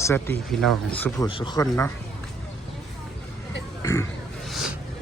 สวัสดีพี่น้องสุภุสุคนเนาะ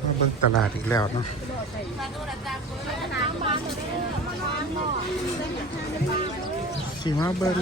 มาเบิ่งตลาดอีกแล้วเนาะสิมาเบิ่ง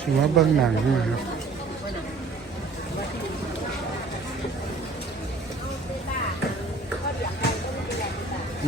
สิมาเบิ่งหนังนะครับ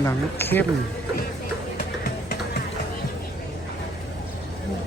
หนังเข้ม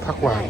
ผักหวาน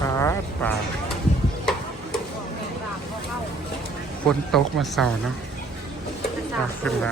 ปลาปลาฝนตกมาเสาร์เนาะปลาขึ้นไร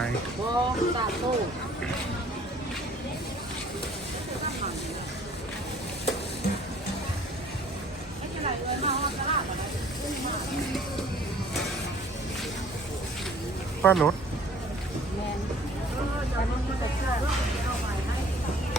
ป้ารถ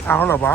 เอาเหรอบอ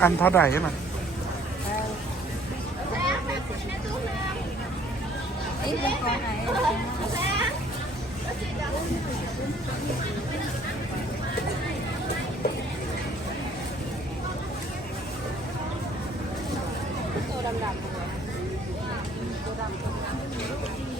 อันเท่าใดน่ะ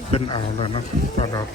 เป็นเอาเลยนะปลาดอก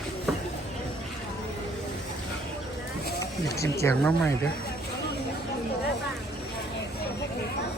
อยากกินแกงน้ำใหม่เด้อ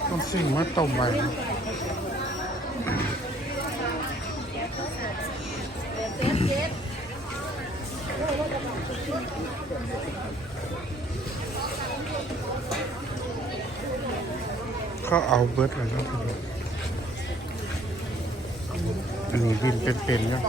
ต้องสิ่งมาต้มไว้เนะเขาเอาเบิร์ดแล้วเนาะ อันนี้วินเป็นๆเนาะ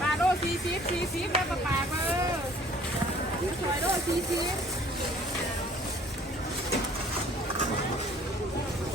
ปลาโดซีซีซีซีแม่ปลาปลาเบอร์ซอยโดซีซี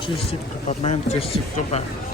ยี่สิบประมาณเจ็ดสิบกว่าบาท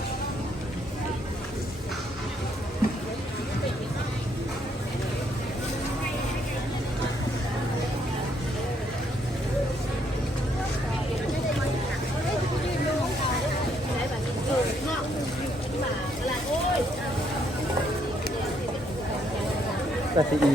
แต่ซีอี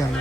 ยัง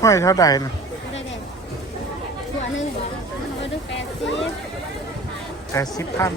ห้อยเท่าใดนะได้เด็ดตัวหนึ่งมันก็ดูแปดสิบแปดสิบพัน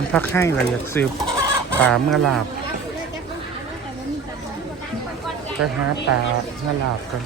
เป็นพักให้เลยอยากซื้อปลาเมื่อลาบยักษ์เลยยักษ์ต้องหาว่าแต่ว่ามีปลาไปหาปลาเมื่อลาบกัน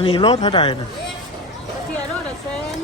นนี้โลเท่าใดนะเสียโดดเซน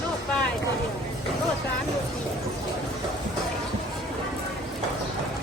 โดดปลายตัวเดียวโดดสามโดดสี่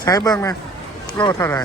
ใช้เบิ้งนะโลเท่าใด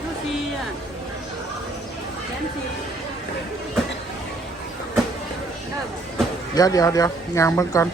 โดดสี่อะแสนสี่เริ่มเดี๋ยวเดี๋ยวเดี๋ยวยางเบิ้งก่อน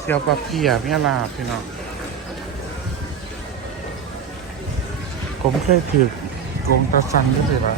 เสียวปลาเพียเมียลาบพี่น้องผมเคยถือโกงตะซันก็สิละ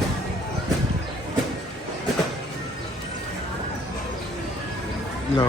เรา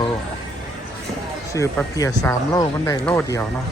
ซื้อปลาเพียสามโลมันได้โลเดียวเนาะ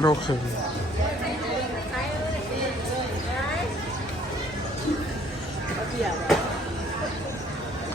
โลครึ่ง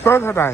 ก็เท่าไหร่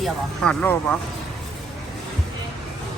เดียวเหรอหอดโลบ่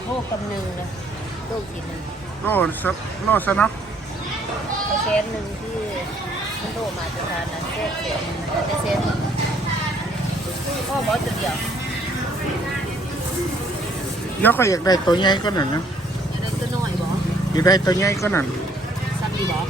โลกกำหนึ่งนะโลกสีหนึ่งโลซะโลซะเนาะไอเซนหนึ่งที่มันโลมาจะทานนะเซนเซนไอเซนพ่อบอสตัวเดียวเดี๋ยวก็อยากได้ตัวใหญ่ก็นั่นนะเดิมตัวน้อยบออยากได้ตัวใหญ่ก็นั่นซ้ำดีบอ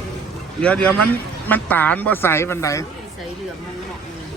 เดี๋ยวเดี๋ยวมันมันตานบ่ใสบันไดใส่เหลืองมันเหมาะเลย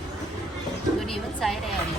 ตัวนี้มันไซส์แล้วนี่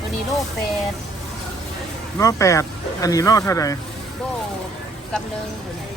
ตัวนี้โลแปดโลแปด อันนี้โลเท่าไหร่โลกำหนึ่งตัวนี้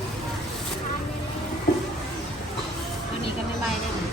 ตัวนี้ก็ไม่ไหม้ได้เลย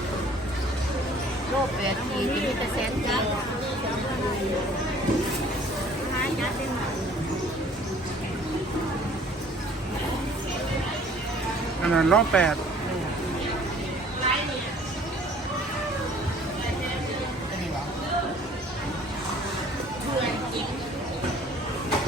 โลแปดทีตัวนี้แต่เซนทีอันนั้นโลแปด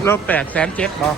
โลแปดแสนเจ็ดบ่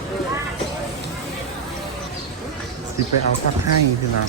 สิไปเอาผักให้พี่น้อง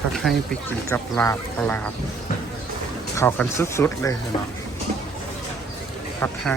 ผักให้ไปกินกับลาบปลาบเข้ากันสุดๆเลยพี่น้องผักให้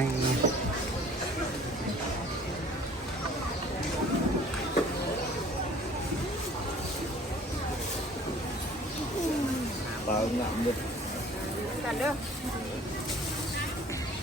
กันเด้อ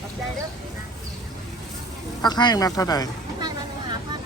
ขอบใจเด้อ ผักให้มาเท่าไหร่ให้มาหาพัน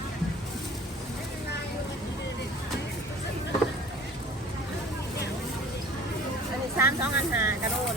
อันนี้สามสองอันหากระโดน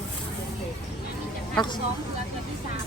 ผักสองเดือนเดือนที่สาม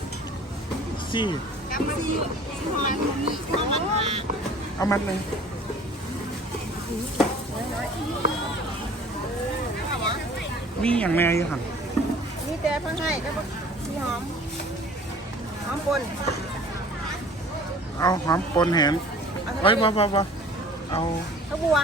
ซี่กับสี่หอยมีสองอันหาเอามันหนึ่งเอาวะมีอย่างแน่อยู่หันมีแต่เพิ่งให้แล้วก็มีหอมหอมปน เอาหอมปนเห็นเอาเท่าไว้ไหบ่ร่บ่บ่เอาข้าวบัว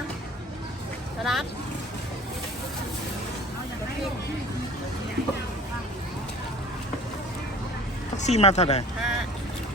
สลัดแท็กซี่มาเท่าไหร่ห้า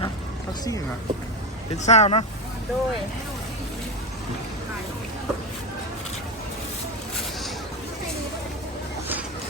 นะแท็กซี่เหรอเป็นเศร้าเนาะโดย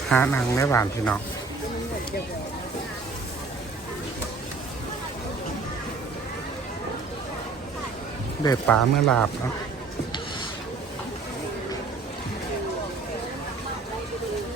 หาหนังในบ้านพี่น้อง ได้ปลาเมื่อลาบเนาะ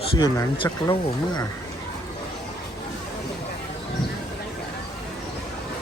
ชื่อหนังจักโลเมื่อ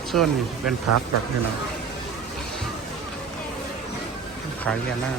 ส่วนนี้เป็นพักแบบนี้นะขายยาหน้า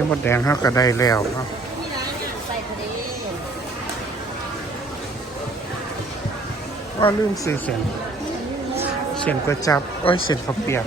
ข่มดแดงเขาก็ได้แล้วเนาะว่าลืมซื้อเสียนเสียนกระจับ โอ้ยเสียนข้าวเปียก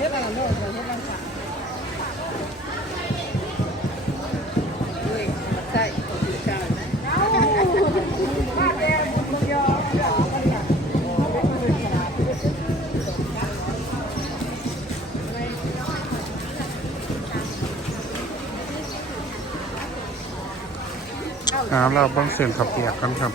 น้ำเราบ้างเสียงขับเปียกกันครับ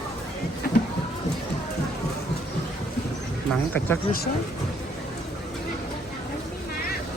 หนังกับจักรยุโซน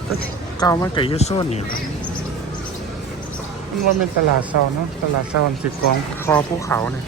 เอ้ยเก่ามันกับยุโซนนี่ครับมันว่าเป็นตลาดซอนเนาะตลาดซอนสิกองคอภูเขาเนี่ย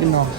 พี่น้องใ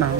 หนัง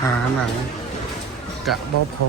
หาหนังกะบ่พอ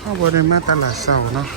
ข้าวบริม่ตลาดเสาเนาะ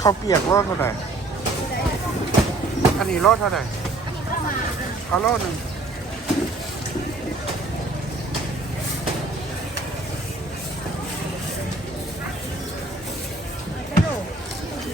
ข้าวเปียกรอดเท่าไหร่อันนี้รอดเท่าไหร่เอารอดหนึ่ง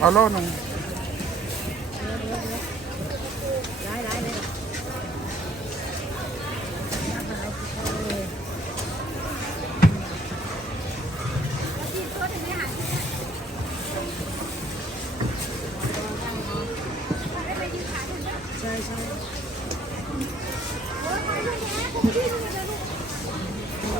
เอารอดหนึ่ง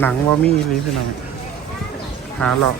หนังว่ามีหรือพี่น้องหาหรา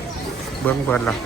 เบื้องเบิดหรอ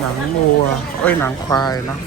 หนังวัวเอ้ยหนังควายเนาะ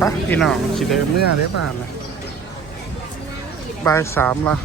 ปะพี่น้องสิเดเมื่อได้ป่ะนะบ่ายสามละ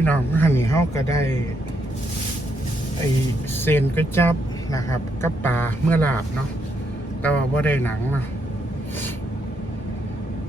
พี่น้องก็หันนี้เฮาก็ได้ ไอเซนก็จับนะครับกับปลาเมื่อลาบเนาะแต่ว่าบ่ได้หนังเนาะ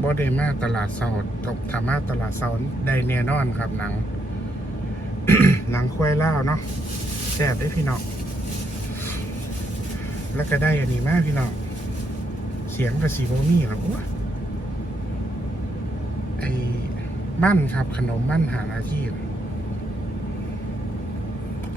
บ่ได้มาตลาดเสาตกถ้ามาตลาดเสาได้แน่นอนครับหนัง หนังควายล่าเนาะแซ่บได้พี่น้องแล้วก็ได้อันนี้มากพี่น้องเสียงกระสีโบมี่หรอวะไอ้มั่นครับขนมมั่นหาอาชีพ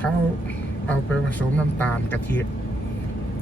เขาเอาไปผสมน้ำตาลกะทิ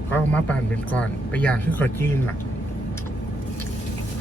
เขาเอามาปั่นเป็นก้อน ไปอย่างที่เขาจีนล่ะ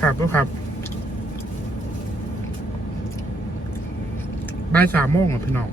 ครับก็ครับบ่ายสามโมงอะพี่น้อง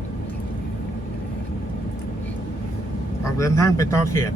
ออกเดินทางไปต่อเขต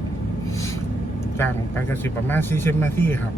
จากไปกระสิบประมาณสี่สิบนาทีครับ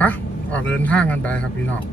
ปะออกเดินทางกันไปครับพี่น้อง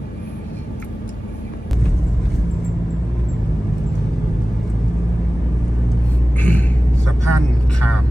สะพานขาม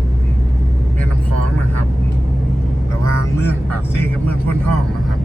แม่น้ำคลองนะครับ ระหว่างเมืองปากเซ่กับเมืองพ้นท่องนะครับ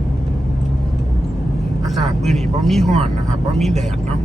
อากาศมื้อนี้บ่มีห้อนนะครับบ่มีแดดเนาะ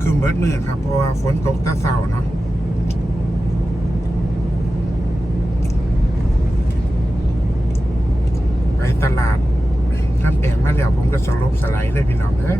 คือเบิดมือครับเพราะว่าฝนตกตะเสาเนาะไปตลาดน้ำแปลงมาแล้วผมก็สลบสไลด์เลยพี่น้องเอ้ย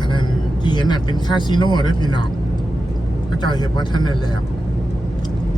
อันนั้น ที่เห็นน่ะเป็นคาสิโนด้วยพี่น้องพระเจ้าเห็นว่าท่านได้แล้ว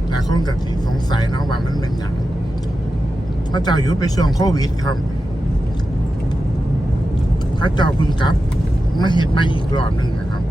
หลายคนกับที่สงสัยเนาะว่ามันเป็นอย่างพระเจ้าอยู่ไปช่วงโควิดครับพระเจ้าพึ่งกลับมาเห็นมาอีกรอบหนึ่งนะครับ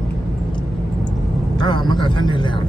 ก็มันกับท่านได้แล้ว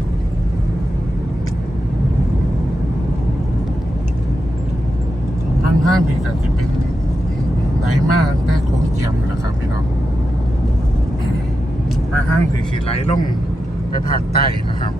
ข้างข้างๆพี่ก็จะเป็นไหลมากแต่โขงเจียมนะครับพี่น้อง มาห้างถือขีดไหลลงไปภาคใต้นะครับ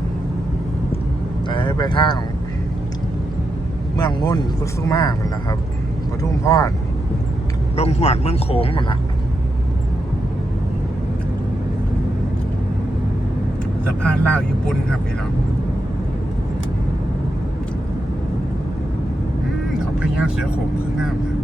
แต่ไปทางเมืองมุ่นกุสุมาหมดแล้วครับปทุมพรลงหวดเมืองโขงหมดละสะพานลาวญี่ปุ่นครับพี่น้องอืมดอกพญาเสือโขงคืองามครับ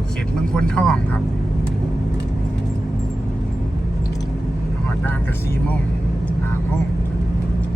เขาเขียนเมืองพ้นท่องครับหอดด้านกับสี่โมงห้าโมง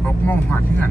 หกโมงหอดเพื่อน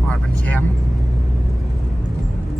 หอดเป็นแคมป์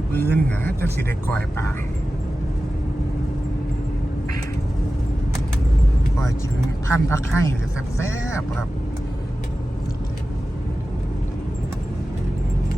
ปืนนะจะสิได้ก่อยปลาก่อยกินพันพักให้กับแซ่บๆครับ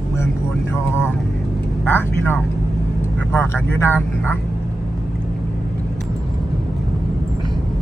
เมืองโพนทองปะพี่น้องไปพอกันอยู่ด้านนะ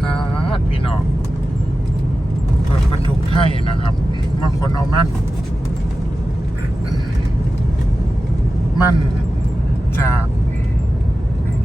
พา ดพี่น้องรถบรรทุกไทยนะครับมาขนเอามัน มันจาก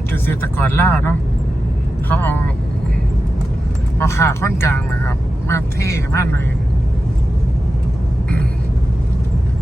เกษตรกรล่าเนาะเขาเอาขาค่อนกลางนะครับ มาเท่มากเลย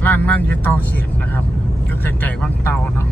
ร้านมั่นอยูต่อเขียนนะครับอยู่ไกลๆว่างเตาเนาะ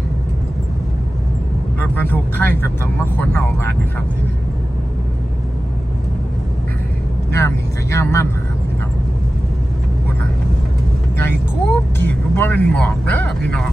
รถบรรทุกไข่กับต้องมาขนเอาบานนะครับที่นี่ย่ามนี่กับ ย่ามมั่นนะครับพี่น้องพูดนะไงกูกี่ก็บ่เป็นหมอกเด้อพี่น้อง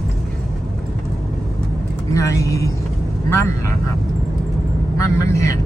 ไงมั่นนะครับ มันมันแห้ง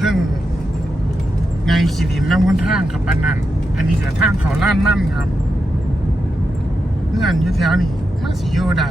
ทึ่งไงขีดินน้ำพ้นทางกับปานนันอันนี้กับทางเขาล้านมั่นครับเงื่อนอยู่แถวนี้มันสิอยู่ได้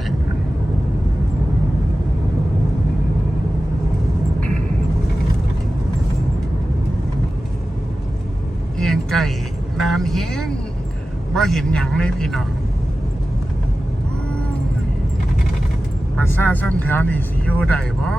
แหง ไก่นานแห้งว่าเห็นหยังเลยพี่น้องมาซาส้นแถวนี่สิอยู่ได้บ่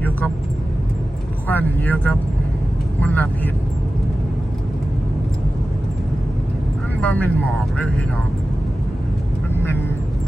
อยู่กับควันอยู่กับมลพิษมันบ่เป็นหมอกเลยพี่น้อง มันเป็น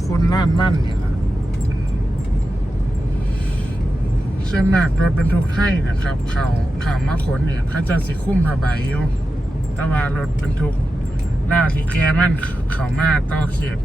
ฝุ่นล้านมั่นนี่ล่ะ ส่วนมากรถบรรทุกให้นะครับ เขาข่าวมาขนเนี่ย เขาจะสิคุ้มผ้าใบอยู่แต่ว่ารถบรรทุกล่าที่แกมันเขามาต่อเขียด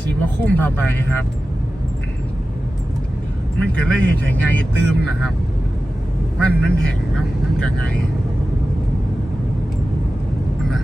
สีมาคุ้มผ้าใบครับ มันก็เลยแข็งไงตื้มนะครับ มันมันแห้งเนาะมันก็ไงมันนะ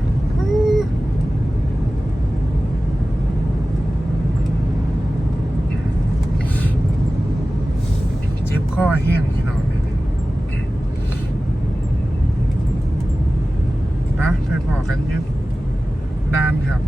เจ็บ ข้อแห้งพี่น้องเนี่ยนะไปพอกันยึดด้านครับ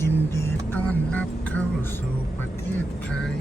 ยินดีต้อนรับเข้าสู่ประเทศไทย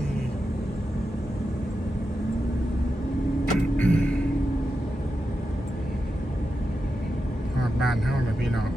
หอดบ้านเท่าแล้วพี่น้อง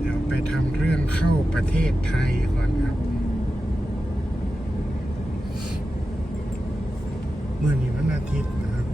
เดี๋ยวไปทำ เข้าประเทศไทยก่อนครับ เมื่อนี้วันอาทิตย์นะครับ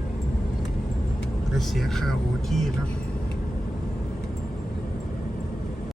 เราเสียค่าโอที่แล้ว